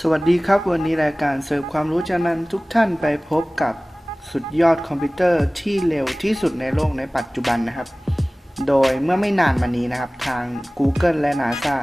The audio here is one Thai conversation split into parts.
สวัสดีครับ วันนี้รายการเสิร์ฟความรู้จะนำทุกท่านไปพบกับสุดยอดคอมพิวเตอร์ที่เร็วที่สุดในโลกในปัจจุบันนะครับ โดยเมื่อไม่นานมานี้นะครับ ทาง Google และ NASA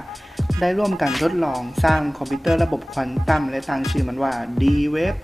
ได้ร่วมกันทดลองสร้างคอมพิวเตอร์ระบบควอนตัมและตั้งชื่อมันว่า D-Wave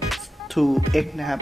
2X นะครับ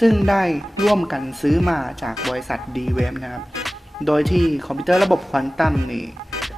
ซึ่งได้ร่วมกันซื้อมาจากบริษัท D-Wave นะครับ โดยที่คอมพิวเตอร์ระบบควอนตัมนี่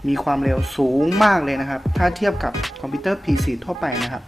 มีความเร็วสูงมากเลยนะครับ ถ้าเทียบกับคอมพิวเตอร์ PC ทั่วไปนะครับ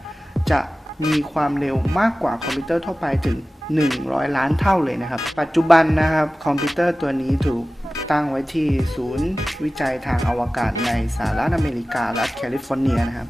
จะมีความเร็วมากกว่าคอมพิวเตอร์ทั่วไปถึง 100 ล้านเท่าเลยนะครับ ปัจจุบันนะครับคอมพิวเตอร์ตัวนี้ถูกตั้งไว้ที่ศูนย์วิจัยทางอวกาศในสหรัฐอเมริการัฐแคลิฟอร์เนียนะครับ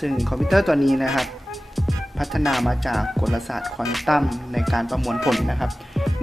ซึ่งคอมพิวเตอร์ตัวนี้นะครับ พัฒนามาจากกลศาสตร์ควอนตัมในการประมวลผลนะครับ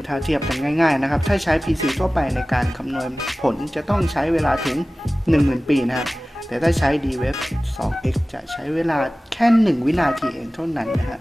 ถ้าเทียบกันง่ายๆนะครับ ถ้าใช้ PC ทั่วไปในการคำนวณผลจะต้องใช้เวลาถึง 10,000 ปีนะครับ แต่ถ้าใช้ D-Wave 2X จะใช้เวลาแค่ 1 วินาทีเองเท่านั้นนะฮะ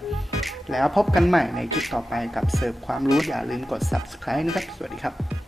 แล้วพบกันใหม่ในคลิปต่อไปกับเสิร์ฟความรู้อย่าลืมกด subscribe นะครับ สวัสดีครับ